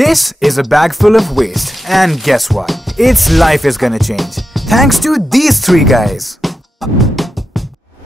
This is a bag full of waste, and guess what? Its life is gonna change. Thanks to these three guys.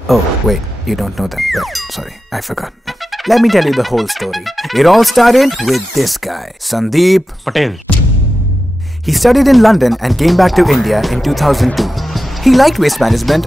Oh, wait, you don't know them. Well, sorry, I forgot. Let me tell you the whole story. It all started with this guy, Sandeep Patel. He studied in London and came back to India in 2002. He liked waste management,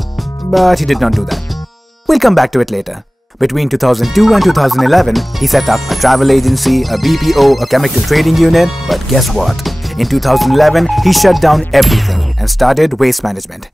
but he did not do that. We'll come back to it later. Between 2002 and 2011, he set up a travel agency, a BPO, a chemical trading unit, but guess what? In 2011, he shut down everything and started waste management.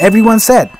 Everyone said,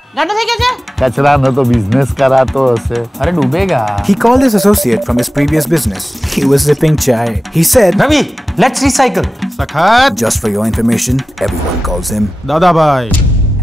he called his associate from his previous business. He was sipping chai. He said, Ravi, let's recycle. Sakhat. Just for your information, everyone calls him Dada Bhai.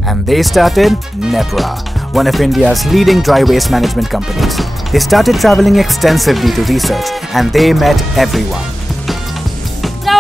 And they started Nepra, one of India's leading dry waste management companies. They started traveling extensively to research and they met everyone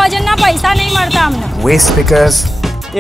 वजन पैसा नहीं मरता हमने waste pickers,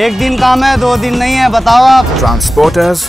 एक दिन काम है दो दिन नहीं है बताओ आप transporters,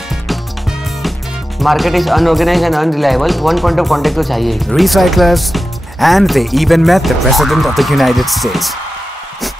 Market is unorganized and unreliable. One point of contact तो चाहिए ही. recyclers, and they even met the President of the United States.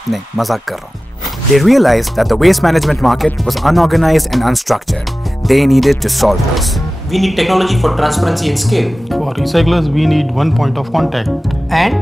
नहीं, मजाक कर रहा हूँ. They realized that the waste management market was unorganized and unstructured. They needed to solve this. We need technology for transparency and scale. For recyclers, we need one point of contact. and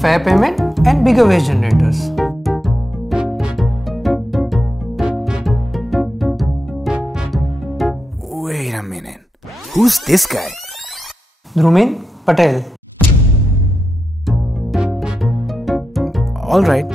fair payment and bigger waste generators. Wait a minute. Who's this guy? Dhrumin Patel. Alright.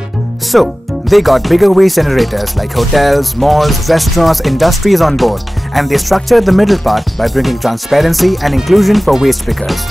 So, they got bigger waste generators like hotels, malls, restaurants, industries on board, and they structured the middle part by bringing transparency and inclusion for waste pickers.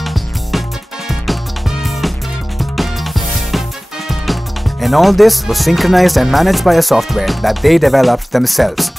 And all this was synchronized and managed by a software that they developed themselves.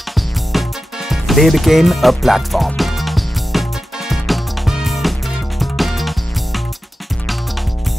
They became a platform.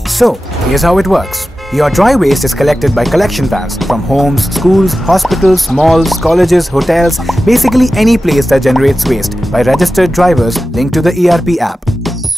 So, here's how it works. Your dry waste is collected by collection vans from homes, schools, hospitals, malls, colleges, hotels, basically any place that generates waste by registered drivers linked to the ERP app.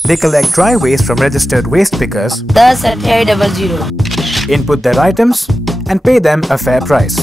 They collect dry waste from registered waste pickers thus at zero, input their items and pay them a fair price.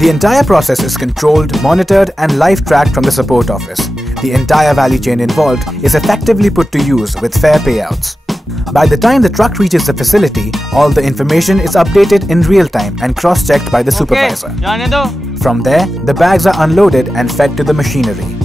The entire process is controlled, monitored and live tracked from the support office the entire value chain involved is effectively put to use with fair payouts. By the time the truck reaches the facility, all the information is updated in real time and cross-checked by the supervisor. From there, the bags are unloaded and fed to the machinery.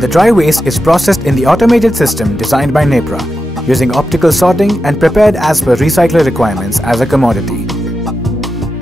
The dry waste is processed in the automated system designed by NEPRA, using optical sorting and prepared as per recycler requirements as a commodity.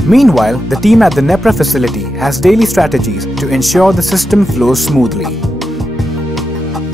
Meanwhile, the team at the Nepra facility has daily strategies to ensure the system flows smoothly.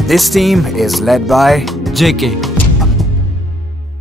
This team is led by JK.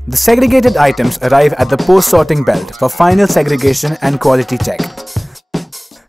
the segregated items arrive at the post-sorting belt for final segregation and quality check.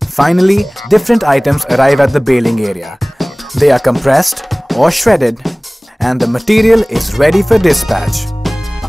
Finally, different items arrive at the baling area. They are compressed or shredded and the material is ready for dispatch.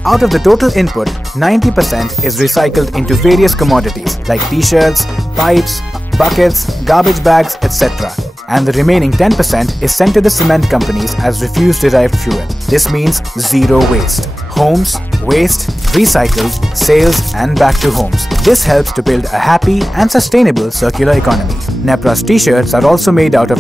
Out of the total input, 90% is recycled into various commodities like t-shirts, pipes, buckets, garbage bags, etc. And the remaining 10% is sent to the cement companies as refuse derived fuel. This means zero waste. Homes, waste, recycled, sales and back to homes. This helps to build a happy and sustainable circular economy. Nepra's t-shirts are also made out of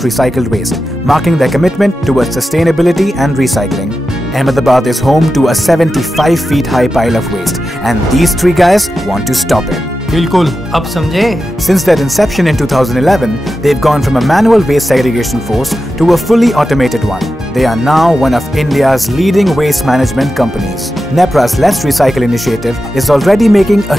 recycled waste, marking their commitment towards sustainability and recycling. Ahmedabad is home to a 75 feet high pile of waste and these three guys want to stop it. बिल्कुल अब समझे Since their inception in 2011, they've gone from a manual waste segregation force to a fully automated one. They are now one of India's leading waste management companies. Nepra's Let's Recycle initiative is already making a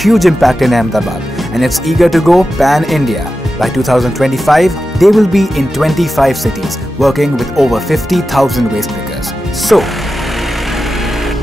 huge impact in Ahmedabad and it's eager to go pan-India. By 2025, they will be in 25 cities, working with over 50,000 waste pickers. So,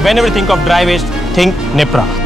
Whenever you think of dry waste, think Nepra.